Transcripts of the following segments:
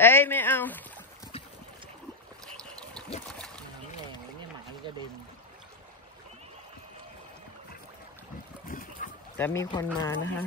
เอเยไม่เอาแะต่มีคนมานะคะ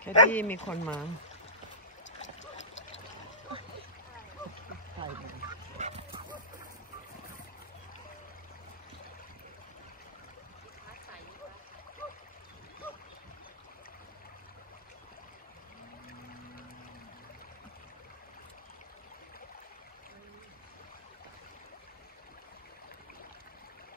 แค่ที่มีคนมา